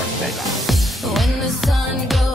When the sun goes